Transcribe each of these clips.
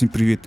Всім привіт!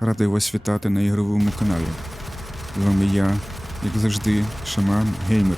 Радий вас вітати на ігровому каналі. З вами я, як завжди, Шаман Геймер.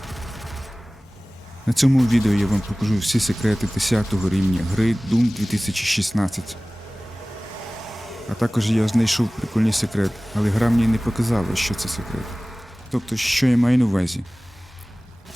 На цьому відео я вам покажу всі секрети 10 рівня гри Doom 2016. А також я знайшов прикольний секрет, але гра мені не показала, що це секрет. Тобто, що я маю на увазі?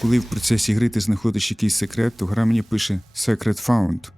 Коли в процесі гри ти знаходиш якийсь секрет, то гра мені пише Secret Found.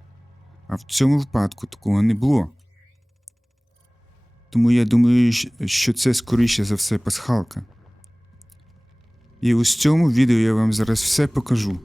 А в цьому випадку такого не було. Тому я думаю, що це скоріше за все пасхалка. І ось цьому відео я вам зараз все покажу.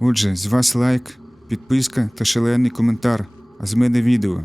Отже, з вас лайк, підписка та шалений коментар, а з мене відео.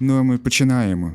Ну а ми починаємо.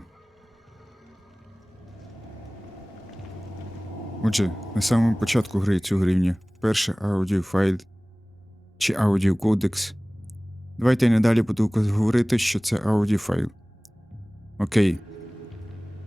Отже, на самому початку гри цю гривня перший аудіофайл чи аудіокодекс. Давайте я надалі буду говорити, що це аудіофайл. Окей.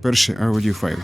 Перший аудіофайл.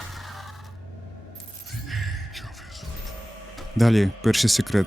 Далі перший секрет.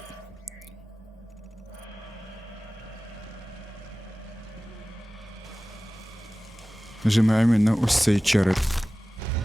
Нажимаємо на ось цей череп.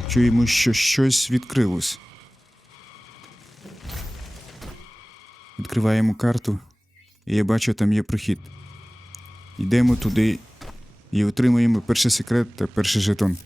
Чуємо, що щось відкрилось. Відкриваємо карту, і я бачу, там є прохід. Йдемо туди і отримуємо перший секрет та перший жетон.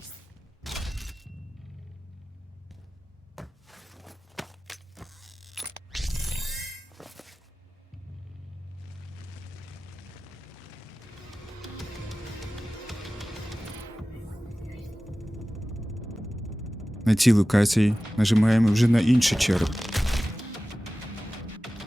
На цій локації нажимаємо вже на інший череп.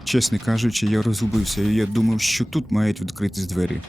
Чесно кажучи, я розгубився і я думав, що тут мають відкритись двері.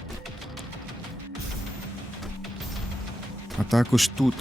А також тут,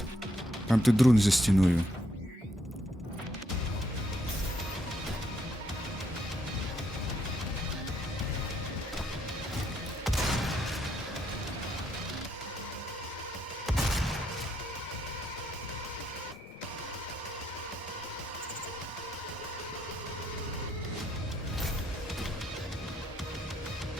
там де дрон за стіною.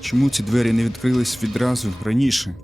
Чому ці двері не відкрились відразу раніше?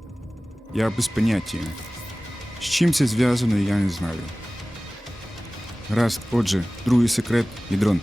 Я без поняття. З чим це зв'язано, я не знаю. Раз, отже, другий секрет і дрон.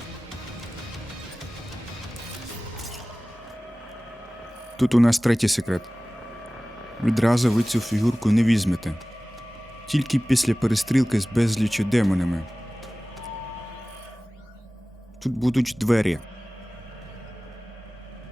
Тут у нас третій секрет. Відразу ви цю фігурку не візьмете. Тільки після перестрілки з безлічю демонами. Тут будуть двері.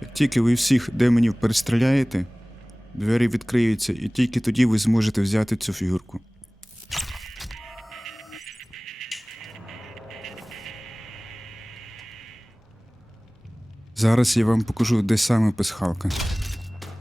Як тільки ви всіх демонів перестріляєте, двері відкриються, і тільки тоді ви зможете взяти цю фігурку. Зараз я вам покажу, де саме пасхалка,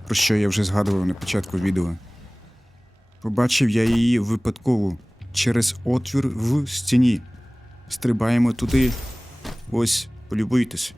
про що я вже згадував на початку відео. Побачив я її випадково через отвір в стіні. Стрибаємо туди. Ось, полюбуйтесь.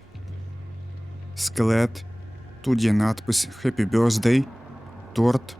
Скелет. Тут є надпис Happy Birthday, торт,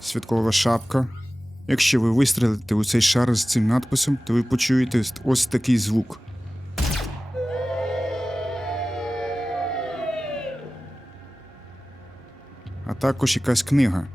святкова шапка. Якщо ви вистрелите у цей шар з цим надписом, то ви почуєте ось такий звук. А також якась книга.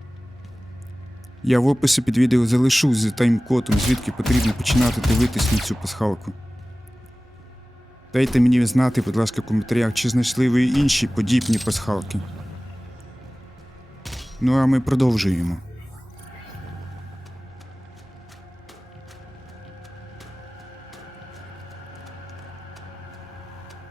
Я в описі під відео залишу з тайм-кодом, звідки потрібно починати дивитись на цю пасхалку. Дайте мені знати, будь ласка, в коментарях, чи знайшли ви інші подібні пасхалки. Ну а ми продовжуємо.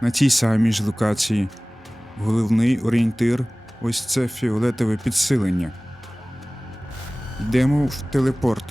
На цій самій ж локації головний орієнтир ось це фіолетове підсилення. Йдемо в телепорт.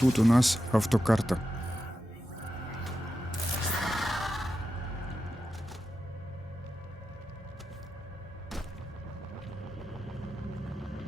Тут у нас автокарта.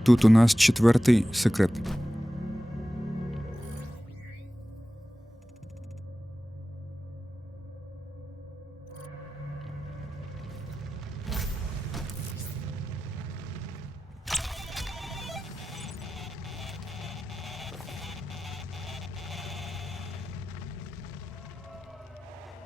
Тут у нас четвертий секрет.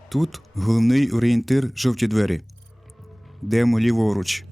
Тут головний орієнтир жовті двері. Йдемо ліворуч.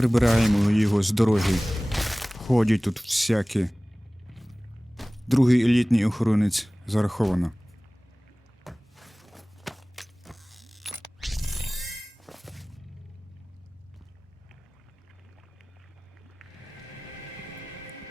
Прибираємо його з дороги. Ходять тут всякі. Другий елітний охоронець зараховано.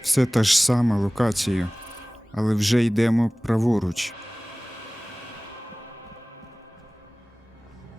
Все та ж сама локація, але вже йдемо праворуч.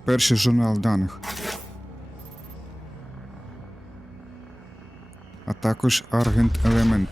Перший журнал даних. А також Аргент Елемент.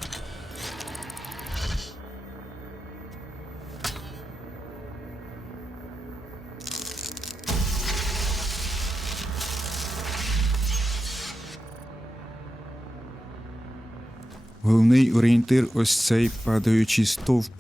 Головний орієнтир ось цей падаючий стовп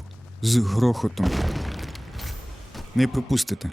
з грохотом. Не пропустите.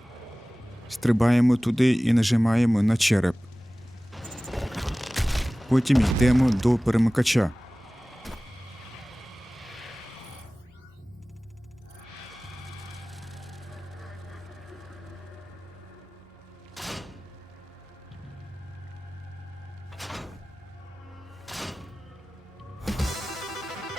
Стрибаємо туди і нажимаємо на череп. Потім йдемо до перемикача.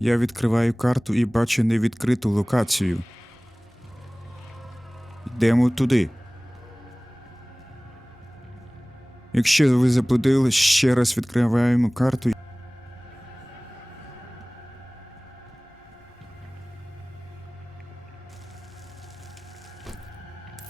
Я відкриваю карту і бачу невідкриту локацію. Йдемо туди. Якщо ви заблудили, ще раз відкриваємо карту.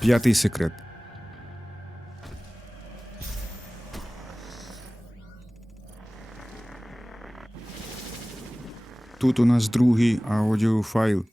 П'ятий секрет. Тут у нас другий аудіофайл.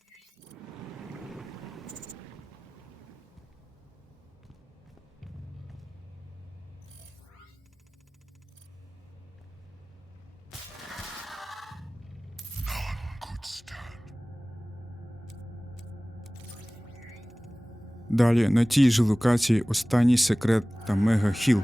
Далі на тій же локації останній секрет та мега хіл.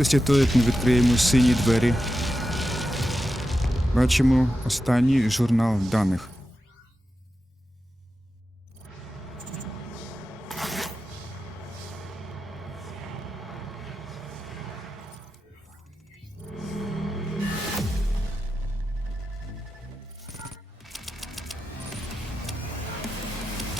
Після того, як ми відкриємо сині двері, бачимо останній журнал даних.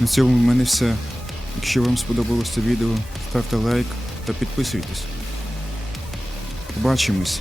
На цьому в мене все. Якщо вам сподобалося відео, ставте лайк та підписуйтесь. Побачимось!